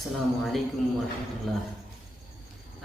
আসসালামু আলাইকুম রহমতুল্লাহ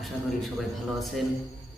আশা করি সবাই ভালো আছেন।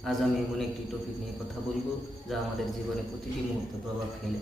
আজ আমি এমন একটি টপিক নিয়ে কথা বলব, যা আমাদের জীবনে প্রতিটি মুহূর্তে প্রভাব ফেলে।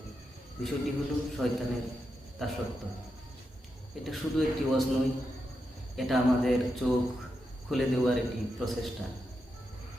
বিষয়টি হলো শয়তানের দাসত্ব। এটা শুধু একটি ওয়াজ নয়, এটা আমাদের চোখ খুলে দেওয়ার একটি প্রচেষ্টা।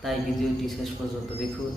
তাই ভিডিওটি শেষ পর্যন্ত দেখুন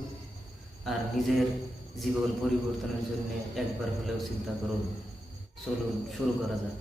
আর নিজের জীবন পরিবর্তনের জন্য একবার হলেও চিন্তা করুন। চলুন শুরু করা যাক।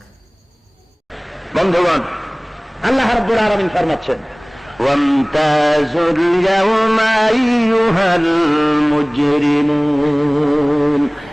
বন্ধুগণ আল্লাহ রাব্বুল আলামিন ফরমাচ্ছেন وامتازوا اليوم أيها المجرمون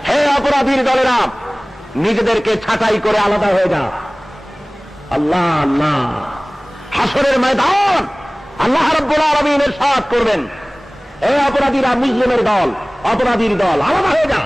হে অপরাধীর দলেরা নিজেদেরকে ছাঁটাই করে আলাদা হয়ে যা আল্লাহ আল্লাহ হাসরের ময়দান আল্লাহ রাব্বুল আলামিনের সাথ করবেন হে অপরাধীরা মুসলিমের দল অপরাধীর দল আলাদা হয়ে যা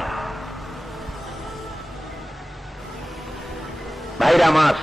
ভাইরা আমার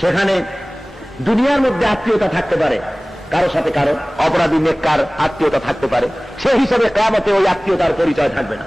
সেখানে দুনিয়ার মধ্যে আত্মীয়তা থাকতে পারে। কারও সাথে কারও অপরাধী নেককার আত্মীয়তা থাকতে পারে। সেই হিসাবে কেমতে ওই আত্মীয়তার পরিচয় থাকবে না।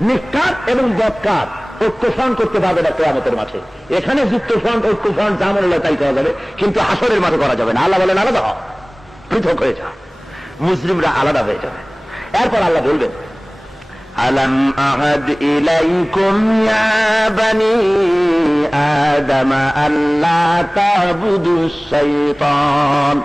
নিকার এবং বৎকার ঐক্য করতে পারবে না কেয়ামতের মাঠে। এখানে যুক্ত ফ্রন্ট ঐক্য ফ্রন্ট যা মনে তাই করা যাবে, কিন্তু হাসরের মাঠে করা যাবে না। আল্লাহ বলেন, আলাদা পৃথক হয়ে যা মুসলিমরা আলাদা হয়ে যাবে। এরপর আল্লাহ বলবেন ألم أعد إليكم يا بني آدم ألا تعبدوا الشيطان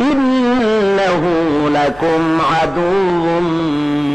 إنه لكم عدو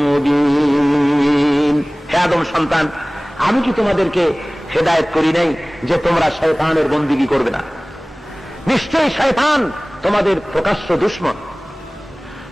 مبين হে আদম সন্তান আমি কি তোমাদেরকে হেদায়েত করি নাই যে তোমরা শয়তানের বন্দিগি করবে না নিশ্চয়ই শয়তান তোমাদের প্রকাশ্য দুশ্মন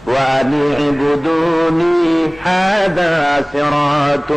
وأن اعبدوني هذا صراط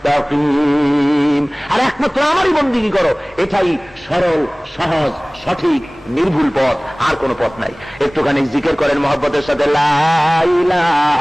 মুস্তাকিম আর একমাত্র আমারই বন্দিগি করো এটাই সরল সহজ সঠিক নির্ভুল পথ আর কোন পথ নাই একটুখানি জিকির করেন মহব্বতের সাথে লাইলাহ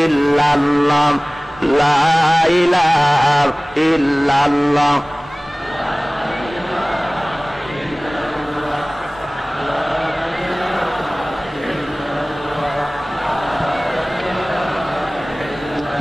ইল্লাল্লাহ লাইলাহ ইল্লাল্লাহ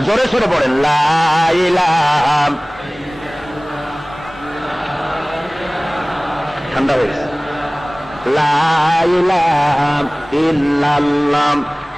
জোরে সরে পড়েন লাইলাম ঠান্ডা হয়েছে লাইলাম ইল্লাল্লাম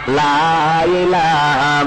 লাইলাম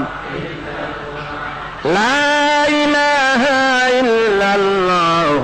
ইল্লাল্লাহ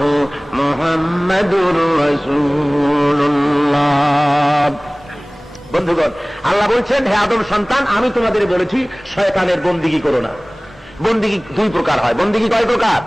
মুহাম্মাদুর রাসূলুল্লাহ। বন্ধুগণ, আল্লাহ বলছেন, হে আদম সন্তান, আমি তোমাদের বলেছি, শয়তানের বন্দিগি করো না। বন্দিগি দুই প্রকার হয়। বন্দিগি কয় প্রকার?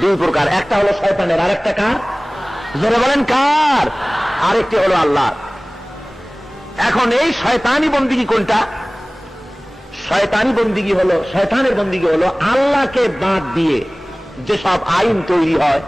দুই প্রকার। একটা হলো শয়তানের, আরেকটা কার? জোরে বলেন, কার? আরেকটি হলো আল্লাহ এখন এই শয়তানি বন্দিগি কোনটা? শয়তানি বন্দিগি হলো, শয়তানের বন্দিগি হলো আল্লাহকে বাদ দিয়ে যেসব আইন তৈরি হয়,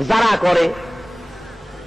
যারা করে,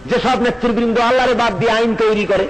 যেসব নেতৃবৃন্দ আল্লাহরে বাদ দিয়ে আইন তৈরি করে,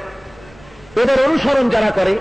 এদের অনুসরণ যারা করে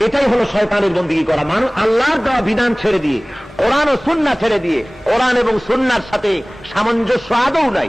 এটাই হলো শয়তানের বন্দিগি করা। মানুষ আল্লাহর দেওয়া বিধান ছেড়ে দিয়ে, কোরআন ও সুন্না ছেড়ে দিয়ে, কোরআন এবং সুন্নার সাথে সামঞ্জস্য আদৌ নাই,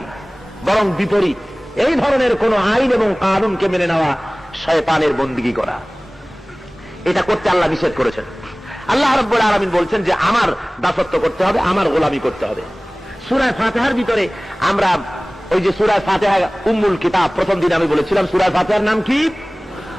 বরং বিপরীত। এই ধরনের কোন আইন এবং কানুনকে মেনে নেওয়া শয়তানের বন্দিগি করা। এটা করতে আল্লাহ নিষেধ করেছেন। আল্লাহ রব্বুল আলমিন বলছেন যে, আমার দাসত্ব করতে হবে, আমার গোলামি করতে হবে। সুরায় ফাতেহার ভিতরে আমরা ওই যে সুরায় ফাতেহা উম্মুল কিতাব, প্রথম দিন আমি বলেছিলাম, সুরায় ফাতেহার নাম কি?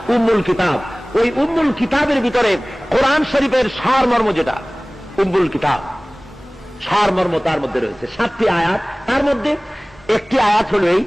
উম্মুল কিতাব। ওই উম্মুল কিতাবের ভিতরে কোরআন শরীফের সারমর্ম যেটা, উম্মুল কিতাব। সারমর্ম তার মধ্যে রয়েছে। সাতটি আয়াত। তার মধ্যে একটি আয়াত হল এই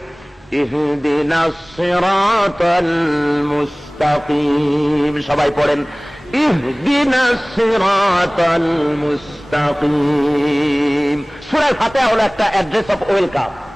মুস্তাকিম। সবাই পড়েন ইহদিনাস সিরাতাল মুস্তাকিম। সূরা ফাতিহা হলো একটা অ্যাড্রেস অফ ওয়েলকাম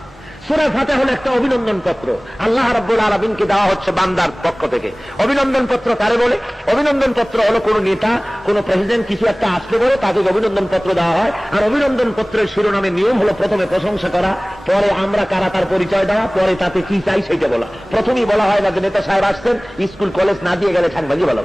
সুরা ফাতে হলো একটা অভিনন্দন পত্র। আল্লাহ রাব্বুল আলমিনকে দেওয়া হচ্ছে বান্দার পক্ষ থেকে। অভিনন্দন পত্র কারে বলে? অভিনন্দন পত্র হলো কোন নেতা, কোন প্রেসিডেন্ট কিছু একটা আসতে বলে তাদের অভিনন্দন পত্র দেওয়া হয়। আর অভিনন্দন পত্রের শিরোনামে নিয়ম হলো প্রথমে প্রশংসা করা, পরে আমরা কারা তার পরিচয় দেওয়া, পরে তাতে কি চাই সেটা বলা। প্রথমেই বলা হয় না যে নেতা সাহেব আসছেন, স্কুল, কলেজ না দিয়ে গেলে ঠাকবাজি বলা।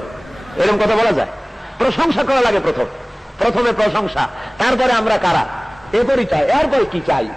এরকম কথা বলা যায়। প্রশংসা করা লাগে প্রথম। প্রথমে প্রশংসা, তারপরে আমরা কারা? এ পরিচয়, এরপরে কি চাই?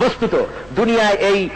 বস্তুত দুনিয়ায় এই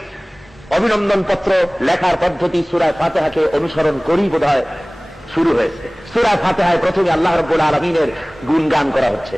অভিনন্দন পত্র লেখার পদ্ধতি সুরায় ফাতেহাকে অনুসরণ করি বোধ শুরু হয়েছে। সুরা ফাতেহায় প্রথমে আল্লাহ রব্বুল আলমিনের গুণগান করা হচ্ছে।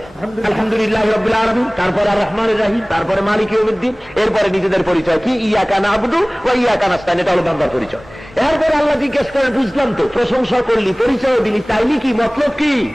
আলহামদুলিল্লাহ রব্বুল আলমিন, তারপরে আর রহমান রাহিম, তারপরে মালিক ইউমিদ্দিন এরপরে নিজেদের পরিচয় কি? ইয়া কানা আবদু ও ইয়া কানাস্তান এটা হলো বান্দার পরিচয়। এরপরে আল্লাহ জিজ্ঞেস করেন, বুঝলাম তো, প্রশংসা করলি, পরিচয় দিলি, তাইলি কি, মতলব কি?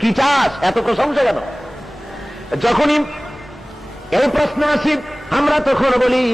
কি চাস? এত প্রশংসা কেন? যখনই এই প্রশ্ন আসি আমরা তখন বলি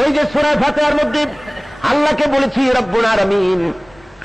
ওই যে সূরা ফাতিহার মধ্যে আল্লাহকে বলেছি, রব্বুল আলামিন,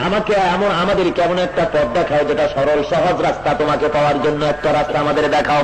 আমাকে এমন, আমাদের কেমন একটা পথ দেখাও যেটা সরল, সহজ রাস্তা তোমাকে পাওয়ার জন্য একটা রাস্তা আমাদের দেখাও।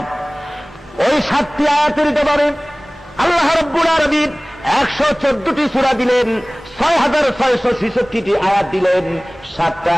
ওই সাতটি আয়াতের ব্যাপারে আল্লাহ রব্বুল আরবিন একশো চোদ্দটি সুরা দিলেন, ছয় হাজার ছয়শো ছেষট্টিটি আয়াত দিলেন, সাতটা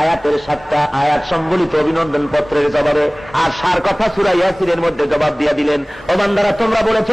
আয়াতের সাতটা আয়াত সম্বলিত অভিনন্দন পত্রের জবাবে। আর সার কথা সুরা ইয়াসিনের মধ্যে জবাব দিয়ে দিলেন, ও বান্দারা, তোমরা বলেছ,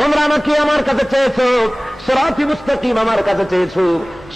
তোমরা আমাকে আমার কাছে চেয়েছো সরাফি মুস্তাকিম আমার কাছে চেয়েছো,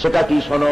সেটা কি শোনো?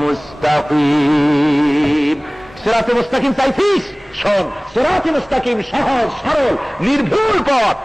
মুস্তাকিম। সিরাতে মুস্তাকিম চাইছিস শোন, সিরাতে মুস্তাকিম সহজ, সরল, নির্ভুল পথ।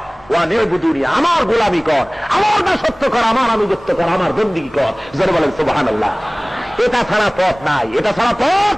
আমার গোলামি কর, আমার দাসত্ব কর, আমার আনুগত্য কর, আমার বন্দিগি কর। যারা বলেন সুবাহান এটা ছাড়া পথ নাই, এটা ছাড়া পথ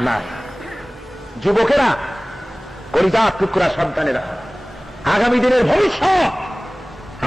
নাই। যুবকেরা কলিজা টুকরা সন্তানেরা, আগামী দিনের ভবিষ্যৎ,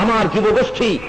আমার যুবগোষ্ঠী,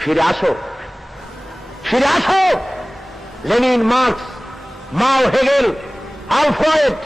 ফিরে আসো। ফিরে আসো। লেনিন, মার্কস, মাও হেগেল, আলফ্রয়েড,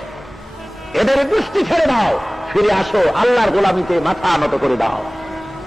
এদের দৃষ্টি ছেড়ে দাও। ফিরে আসো, আল্লাহর গোলামিতে মাথা নত করে দাও।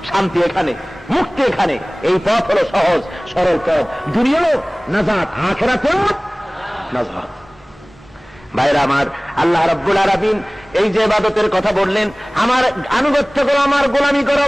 শান্তি এখানে, মুক্তি এখানে। এই পথ হলো সহজ, সরল পথ। দুনিয়াও নাজাত, আখেরাতেও নাজাত। ভাইরা আমার, আল্লাহ রব্বুল আরাবিন এই যে ইবাদতের কথা বললেন, আমার আনুগত্য করো, আমার গোলামি করো।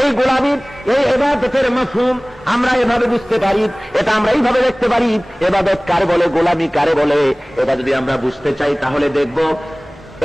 এই গোলামির এই এবাদতের মাসুম আমরা এভাবে বুঝতে পারি, এটা আমরা এইভাবে দেখতে পারি। এবাদত কার বলে, গোলামি কারে বলে? এটা যদি আমরা বুঝতে চাই, তাহলে দেখব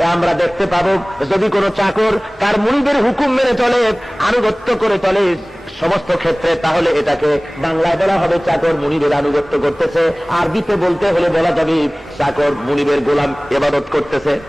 আমরা দেখতে পাবো যদি কোনো চাকর তার মুনিদের হুকুম মেনে চলে, আনুগত্য করে চলে সমস্ত ক্ষেত্রে, তাহলে এটাকে বাংলায় বলা হবে চাকর মুনিবের আনুগত্য করতেছে। আরবিতে বলতে হলে বলা যাবে চাকর মুনিবের গোলাম এবাদত করতেছে।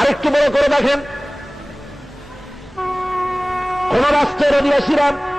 আরেকটু বড় করে দেখেন। কোন রাষ্ট্রের অধিবাসীরা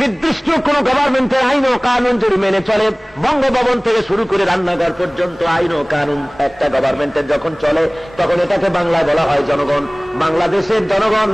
নির্দিষ্ট কোন গভর্নমেন্টের আইন ও কানুন যদি মেনে চলে, বঙ্গভবন থেকে শুরু করে রান্নাঘর পর্যন্ত আইন ও কানুন একটা গভর্নমেন্টের যখন চলে, তখন এটাকে বাংলায় বলা হয় জনগণ। বাংলাদেশের জনগণ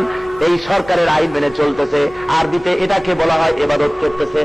এই সরকারের আইন মেনে চলতেছে, আরবিতে এটাকে বলা হয় এবাদত করতেছে,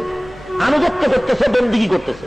আনুগত্য করতেছে, বন্দিগি করতেছে।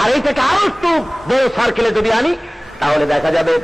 আর এইটাকে আরও একটু বড় সার্কেলে যদি আনি, তাহলে দেখা যাবে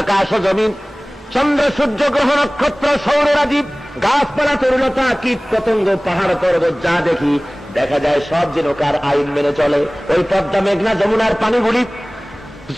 আকাশ ও জমিন, চন্দ্র, সূর্য, গ্রহ, নক্ষত্র সৌররাজীব গাছপালা তরুলতা কীট পতঙ্গ পাহাড় পর্বত, যা দেখি, দেখা যায় সব যেন কার আইন মেনে চলে। ওই পদ্মা, মেঘনা, যমুনার পানিগুলি,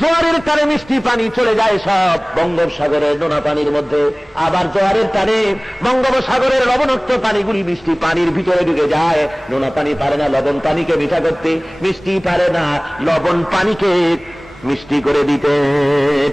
জোয়ারের টানে মিষ্টি পানি চলে যায় সব। বঙ্গোপসাগরের নোনা পানির মধ্যে, আবার জোয়ারের টানে বঙ্গোপসাগরের লবণাক্ত পানিগুলি মিষ্টি পানির ভিতরে ঢুকে যায়। নোনা পানি পারে না, লবণ পানিকে মিঠা করতে, মিষ্টি পারে না, লবণ পানিকে মিষ্টি করে দিতে।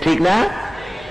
ঠিক না?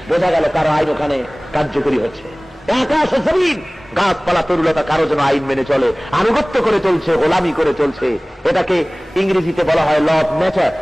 বোঝা গেল কারও আইন ওখানে কার্যকরী হচ্ছে। আকাশ জমিন। গাছপালা তরুলতা কারও যেন আইন মেনে চলে, আনুগত্য করে চলছে, গোলামি করে চলছে। এটাকে ইংরেজিতে বলা হয় ল অফ নেচার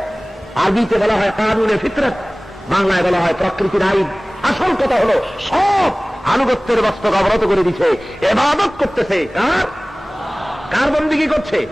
আরবিতে বলা হয় কানুনে ফিতরত, বাংলায় বলা হয় প্রকৃতির আইন। আসল কথা হলো, সব আনুগত্যের বস্ত্র অবরত করে দিছে, এবাদত করতেছে। কার? কার বন্দিগি করছে?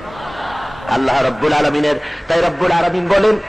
আল্লাহ রব্বুল আলমিনের। তাই রব্বুল আলমিন বলেন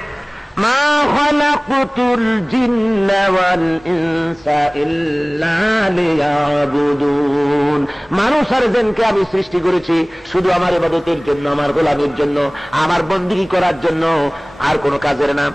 খালাকুতুল জিন্না ওয়াল ইনসা ইল্লা লিয়াবুদুন। মানুষ আর জিনকে আমি সৃষ্টি করেছি শুধু আমার ইবাদতের জন্য, আমার গোলামির জন্য, আমার বন্দিগি করার জন্য, আর কোনো কাজের না।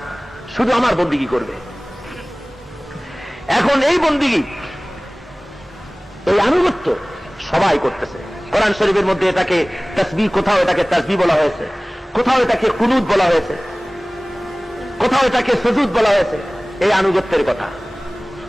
শুধু আমার বন্দিগি করবে। এখন এই বন্দিগি, এই আনুগত্য সবাই করতেছে। কোরআন শরীফের মধ্যে এটাকে তসবি, কোথাও এটাকে তসবি বলা হয়েছে, কোথাও এটাকে কুনুদ বলা হয়েছে। কোথাও এটাকে সজুদ বলা হয়েছে এই আনুগত্যের কথা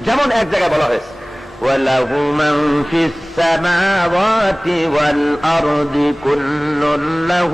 যেমন এক জায়গায় বলা হয়েছে وله من في السماوات والأرض كل له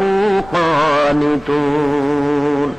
قانتون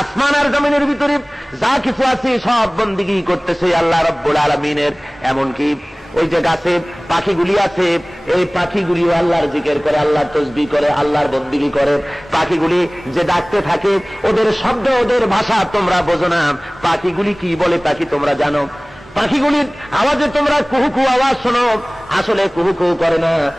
আসমান আর জমিনের ভিতরে যা কিছু আছে সব বন্দিগি করতেছে আল্লাহ রব্বুল আলমিনের এমনকি ওই যে গাছে পাখিগুলি আছে, এই পাখিগুলিও আল্লাহর জিকের করে, আল্লাহর তসবি করে, আল্লাহর বন্দিগি করে। পাখিগুলি যে ডাকতে থাকে, ওদের শব্দ, ওদের ভাষা তোমরা বোঝো না। পাখিগুলি কি বলে পাখি তোমরা জানো? পাখিগুলির আওয়াজে তোমরা কুহু আওয়াজ শোনো। আসলে কুহু কুহু করে না।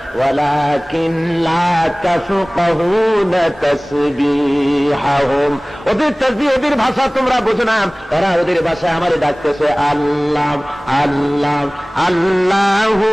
ওয়ালাকিন লা তাফকাহুনা তাসবিহাহুম। ওদের তাসবিহ, ওদের ভাষা তোমরা বোঝো না। তারা ওদের ভাষায় আমারে ডাকতেছে, আল্লাহ আল্লাহ, আল্লাহু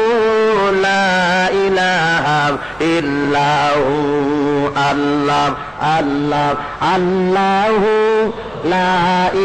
আল্লাহ আল্লাহ, আল্লাহু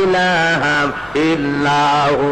ইলাহা ইল্লাহু।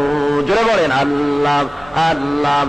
জোরে বলেন, আল্লাহ আল্লাহ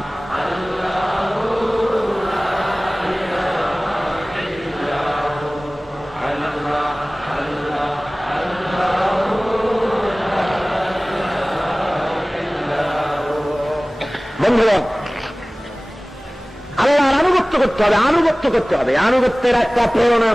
করতে হবে, আনুগত্য করতে হবে। আনুগত্যের একটা প্রেরণা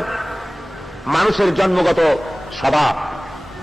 মানুষের জন্মগত স্বভাব।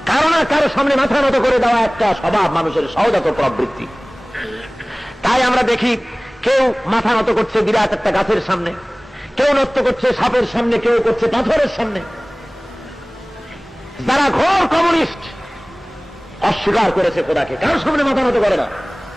কারও না কারও সামনে মাথা নত করে দেওয়া একটা স্বভাব মানুষের সহজাত প্রবৃত্তি। তাই আমরা দেখি, কেউ মাথা নত করছে বিরাট একটা গাছের সামনে, কেউ নত করছে সাপের সামনে, কেউ করছে পাথরের সামনে। যারা ঘোর কমিউনিস্ট, অস্বীকার করেছে খোদাকে কারোর সামনে মাথা নত করে না,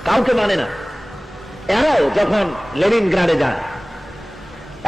কাউকে মানে না। এরাও যখন লেনিন গ্রাডে যায়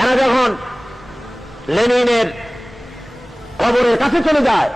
এরা যখন লেনিনের কবরের কাছে চলে যায়,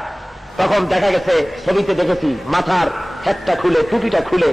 তখন দেখা গেছে, ছবিতে দেখেছি, মাথার হ্যাটটা খুলে, টুপিটা খুলে,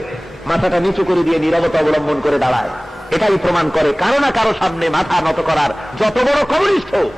মাথাটা নিচু করে দিয়ে নিরবতা অবলম্বন করে দাঁড়ায়। এটাই প্রমাণ করে কারও না কারও সামনে মাথা নত করার যত বড় কমিউনিস্ট হোক,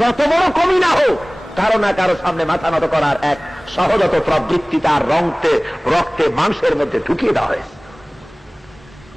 যত বড় কমি না হোক, কারও না কারও সামনে মাথা নত করার এক সহজত প্রবৃত্তি তার রক্তে রক্তে মাংসের মধ্যে ঢুকিয়ে দেওয়া হয়েছে।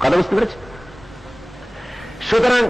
কথা বুঝতে পেরেছি সুতরাং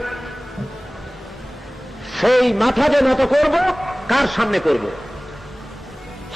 সেই মাথা যে নত করব, কার সামনে করব?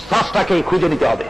স্রষ্টাকে খুঁজে নিতে হবে।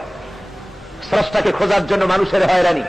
স্রষ্টাকে খোঁজার জন্য মানুষের হয়রানি।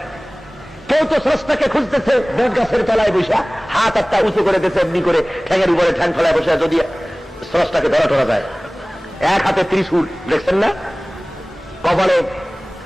কেউ তো স্রষ্টাকে খুঁজতেছে বট গাছের তলায় বসে, হাত একটা উঁচু করে দিতেছে এমনি করে ঠ্যাঙের উপরে ঠ্যাং ফেলায় বসে, যদি স্রষ্টাকে ধরা টরা যায়। এক হাতে ত্রিশূল, দেখছেন না? কপালে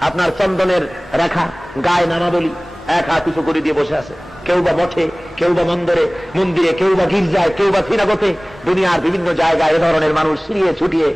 আপনার চন্দনের রেখা, গায়ে নামাবলি এক হাত উঁচু করে দিয়ে বসে আছে। কেউ বা মঠে কেউ বা মন্দিরে মন্দিরে কেউ বা গির্জায় কেউ বা ফিরাগতে দুনিয়ার বিভিন্ন জায়গায় এ ধরনের মানুষ ছিঁড়িয়ে ছুটিয়ে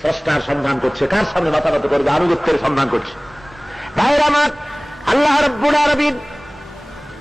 স্রষ্টার সন্ধান করছে। কার সামনে মাথা নত করবে? আনুগত্যের সন্ধান করছে। ভাইয়ের আমার, আল্লাহ রব্বুল আরবিন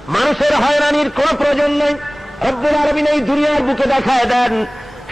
মানুষের হয়রানির কোন প্রয়োজন নেই। রব্বুল আরবিন এই দুনিয়ার বুকে দেখায় দেন।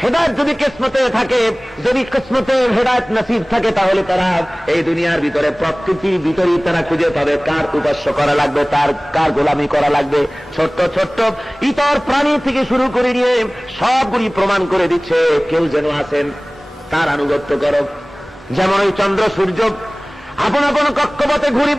হেদায়ত যদি কিসমতে থাকে, যদি কিসমতে হেদায়ত নসিব থাকে, তাহলে তারা এই দুনিয়ার ভিতরে, প্রকৃতির ভিতরেই তারা খুঁজে পাবে কার উপাস্য করা লাগবে, তার কার গোলামি করা লাগবে। ছোট্ট ছোট্ট, ইতর প্রাণী থেকে শুরু করে নিয়ে সবগুলি প্রমাণ করে দিচ্ছে, কেউ যেন আছেন, তার আনুগত্য করো। যেমন ওই চন্দ্র সূর্য, আপন আপন কক্ষপথে ঘুরি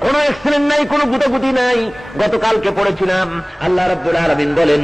কোন অ্যাক্সিডেন্ট নাই, কোন গুটাগুটি নাই। গতকালকে পড়েছিলাম, আল্লাহ রাব্বুল আলামিন বলেন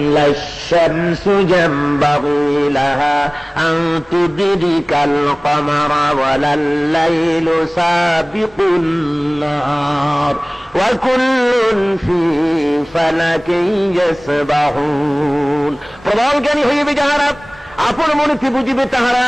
প্রবল জ্ঞানী হইবে যাহারা আপন মনেতে বুঝিবে তাহারা?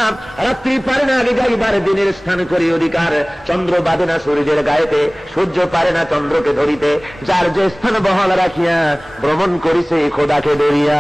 রাত্রি পারে না, আগে যাইবার দিনের স্থান করি অধিকার। চন্দ্র বাঁধে না সূর্যের গায়েতে, সূর্য পারে না চন্দ্রকে ধরিতে। যার যে স্থান বহাল রাখিয়া, ভ্রমণ করিছে খোদাকে ধরিয়া।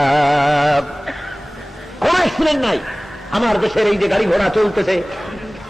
কোন অ্যাক্সিডেন্ট নাই। আমার দেশের এই যে গাড়ি ঘোড়া চলতেছে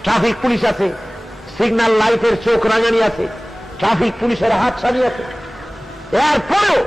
ট্রাফিক পুলিশ আছে সিগন্যাল লাইটের চোখ রাঙানি আছে ট্রাফিক পুলিশের হাত সারি আছে। এরপরেও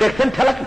দেখছেন ঠেলা কি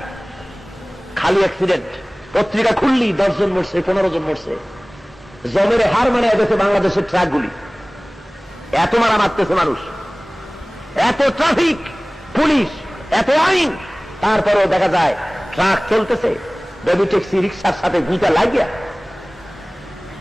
খালি অ্যাক্সিডেন্ট পত্রিকা খুললি, দশজন মরছে, পনেরো জন মরছে। জমের হার মানে গেছে বাংলাদেশের ট্রাকগুলি এত মারা মারতেছে মানুষ। এত ট্রাফিক পুলিশ, এত আইন। তারপরেও দেখা যায় ট্রাক চলতেছে। বেবি ট্যাক্সি রিক্সার সাথে গুঁতা লাগিয়া।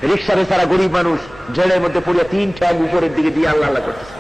রিক্সা বেচারা গরিব মানুষ জেলের মধ্যে পড়িয়া তিন ট্যাগ উপরের দিকে দিয়ে আল্লাহ আল্লাহ করতেছে।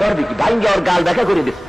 করবি কি? ভাঙ্গে ওর গাল, দেখা করে দিচ্ছে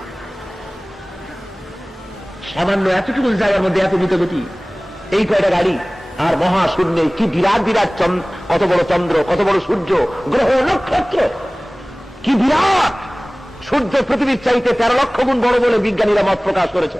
সামান্য এতটুকু জায়গার মধ্যে এত দ্রুতগতি এই কয়টা গাড়ি? আর মহাশূন্যে কি বিরাট বিরাট কত বড় চন্দ্র, কত বড় সূর্য, গ্রহ, নক্ষত্র? কি বিরাট! সূর্য পৃথিবীর চাইতে তেরো লক্ষ গুণ বড় বলে বিজ্ঞানীরা মত প্রকাশ করেছে।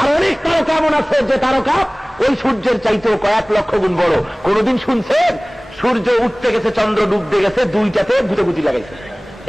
আর অনেক তারকা এমন আছে যে তারকা ওই সূর্যের চাইতেও কয়েক লক্ষ গুণ বড়। কোনদিন শুনছেন? সূর্য উঠতে গেছে, চন্দ্র ডুবতে গেছে, দুইটাতে গুটি লাগাইছে।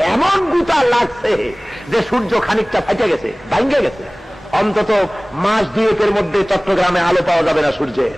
এমন গুতা লাগছে যে সূর্য খানিকটা ফাইটে গেছে ভাঙ্গে গেছে। অন্তত মাস দুয়েকের মধ্যে চট্টগ্রামে আলো পাওয়া যাবে না সূর্যে।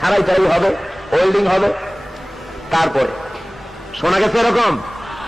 সারাই টারাই হবে, হোল্ডিং হবে। তারপরে, শোনা গেছে এরকম?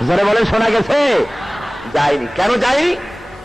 যারা বলেন শোনা গেছে। যায়নি। কেন যায়নি?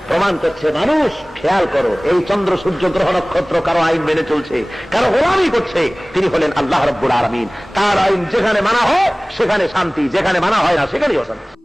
প্রমাণ করছে, মানুষ, খেয়াল করো, এই চন্দ্র সূর্য গ্রহ নক্ষত্র কারও আইন মেনে চলছে, কারও গোলামি করছে। তিনি হলেন আল্লাহ রব্বুল আলমিন। তার আইন যেখানে মানা হয়, সেখানে শান্তি, যেখানে মানা হয় না, সেখানেই অশান্তি।